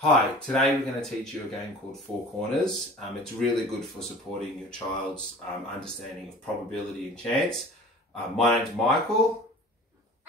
Hi, today we're going to teach you a game called Four Corners. Um, it's really good for supporting your child's um, understanding of probability and chance. Uh, my name's Michael.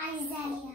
Isaiah.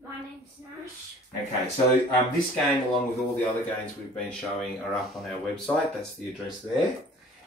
My name's Nash. Okay, so um, this game, along with all the other games we've been showing, are up on our website. That's the address there.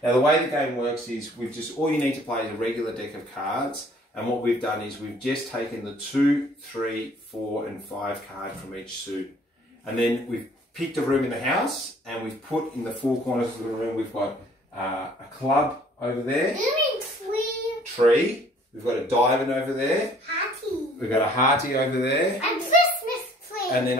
Now, the way the game works is we've just all you need to play is a regular deck of cards. And what we've done is we've just taken the two, three, four, and five card from each suit. And then we've picked a room in the house and we've put in the four corners of the room, we've got uh, a club over there, tree? tree, we've got a diamond over there, Hattie. we've got a hearty over there, And Christmas tree. and then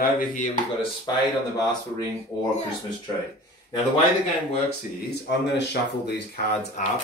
over here we've got a spade on the basket ring or a Yeah. Christmas tree. Now the way the game works is I'm going to shuffle these cards up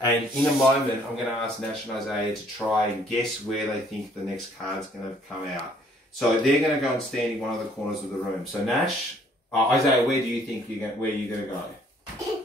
and in a moment I'm going to ask Nash and Isaiah to try and guess where they think the next card's going to come out. So they're going to go and stand in one of the corners of the room. So Nash, uh, Isaiah, where do you think you're going? Where are you going to go?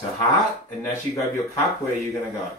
To heart, and Nash, you grab your cup. Where are you going to go?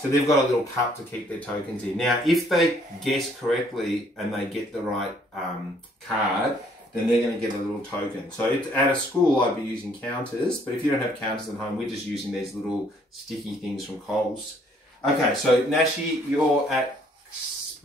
So they've got a little cup to keep their tokens in. Now, if they guess correctly and they get the right um, card, then they're going to get a little token. So at a school, I'd be using counters, but if you don't have counters at home, we're just using these little sticky things from Coles. Okay, so Nashi, you're at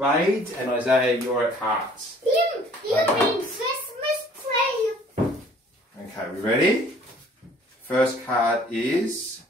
spades, and Isaiah, you're at hearts. You, you Okay. mean Christmas tree? Okay, we ready? First card is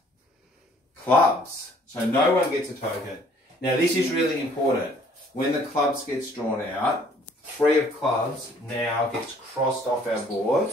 clubs. So no one gets a token. Now this is really important. When the clubs gets drawn out, three of clubs now gets crossed off our board.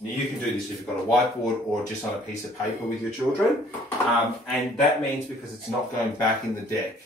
Now you can do this if you've got a whiteboard or just on a piece of paper with your children. Um, and that means because it's not going back in the deck.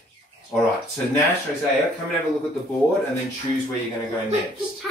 All right, so Nash, Isaiah, come and have a look at the board and then choose where you're going to go next.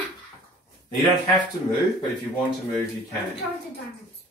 Now, you don't have to move, but if you want to move, you can. I'm going to diamonds.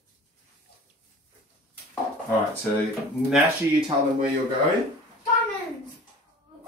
All right, so Nashi, you tell them where you're going, Diamonds.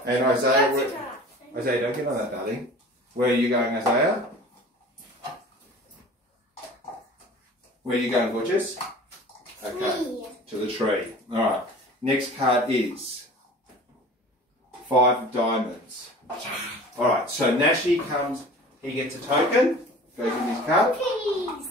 and Isaiah, where. Isaiah, don't get on that, darling. Where are you going, Isaiah? Where are you going, gorgeous? Okay, Tree. to the tree. All right. Next card is five of diamonds. All right, so Nashi comes. He gets a token, goes in his cup,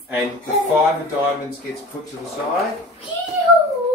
and the five of diamonds gets put to the side.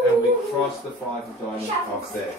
and we cross the five of diamonds off there.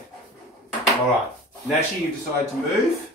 All right, Nashi, you decide to move.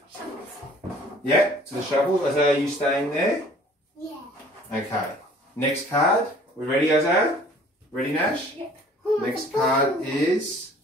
Yeah, to the shovels. Isaiah, you staying there? Yeah. Okay. Next card. We ready, Isaiah? Ready, Nash? Who Next card is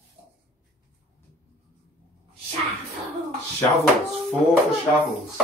Shovel. shovels. Four for shovels.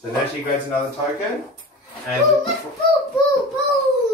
So Nashi grabs another token, and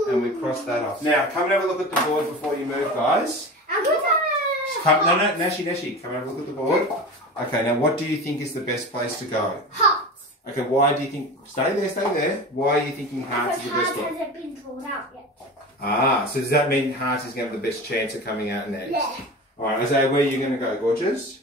and we cross that off. Now, come and have a look at the board before you move, guys. I'm going to Come, no, no, Nashi, Nashi, come and have a look at the board. Okay, now what do you think is the best place to go? Hot. Okay, why do you think? Stay there, stay there. Why are you thinking hearts Because is the best one? hasn't been pulled out yet. Ah, so does that mean hearts is going to have the best chance of coming out next? Yeah. All right, Isaiah, where are you going to go, gorgeous?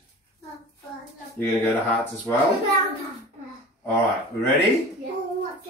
You're going to go to hearts as well. All right, we ready?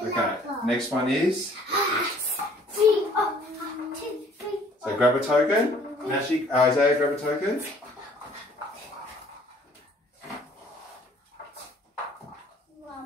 Okay. Next one is so grab a token. Nashi, uh, Isaiah, grab a token.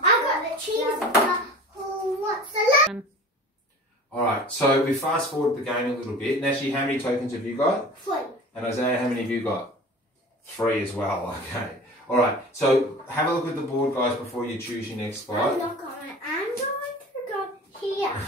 I got the cheese. Who wants the left? All right, so we fast forward the game a little bit. Nashi, how many tokens have you got? Three. And Isaiah, how many have you got? Three as well. Okay. All right. So have a look at the board, guys, before you choose your next spot. I'm not going. I'm going to go here.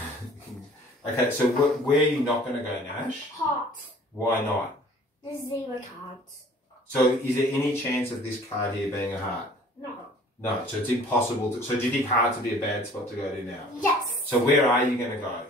Okay. So wh- where are you not going to go, Nash? Hot. Why not? The zero cards. So is there any chance of this card here being a heart? No. No. So it's impossible. To, so do you think hearts would be a bad spot to go to now? Yes. So where are you going to go?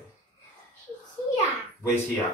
Here. Where's here?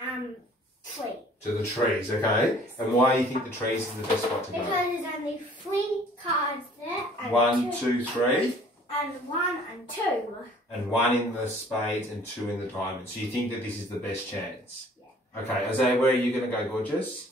Um, three. To the trees. Okay. And why do you think the trees is the best spot to go? Because there's only three cards there. One, two, two, three. And one and two. and one in the spades and two in the diamonds. So you think that this is the best chance? Yeah. Okay, Isaiah, where are you going to go, gorgeous?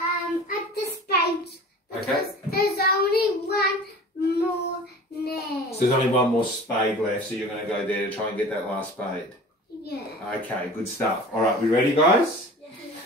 Um, at the spades. Okay. Because there's only one more name. So there's only one more spade left, so you're going to go there to try and get that last spade. yeah. Okay, good stuff. All right, we ready, guys?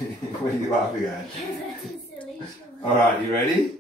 what are you laughing at? That's a silly show. All right, you ready?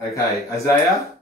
Okay, Isaiah,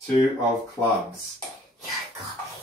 two of clubs.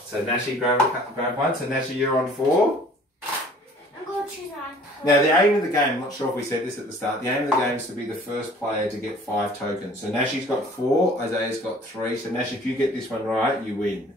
So Nashi, grab, grab one. So Nashi, you're on four. I'm going to choose one. Now the aim of the game, I'm not sure if we said this at the start, the aim of the game is to be the first player to get five tokens. So Nashi's got four, Isaiah's got three. So Nashi, if you get this one right, you win.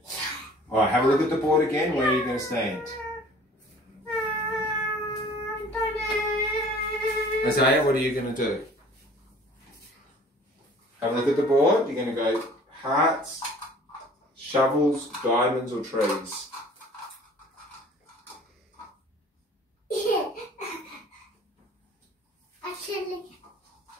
Alright, have a look at the board again. Where are you going to stand? Isaiah, what are you going to do? Have a look at the board. You're going to go hearts, shovels, diamonds, or trees.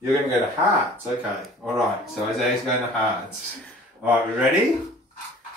You're going to go to hearts. Okay. Alright, so Isaiah's going to hearts. Alright, we ready?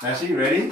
Nashi, ready?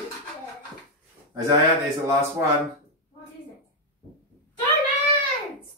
Isaiah, there's the last one. what is it? Diamonds!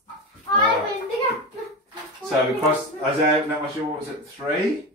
I win. Look at- So we crossed, Isaiah, not much sure, what was it, three?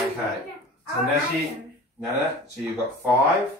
Okay. So Nashi, diamond. no, no, so you've got five.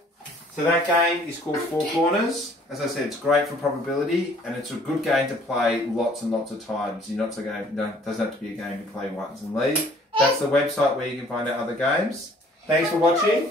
So that game is called Four Corners. As I said, it's great for probability and it's a good game to play lots and lots of times. You're not a game, no, it doesn't have to be a game you play once and leave. That's the website where you can find out other games. Thanks for watching.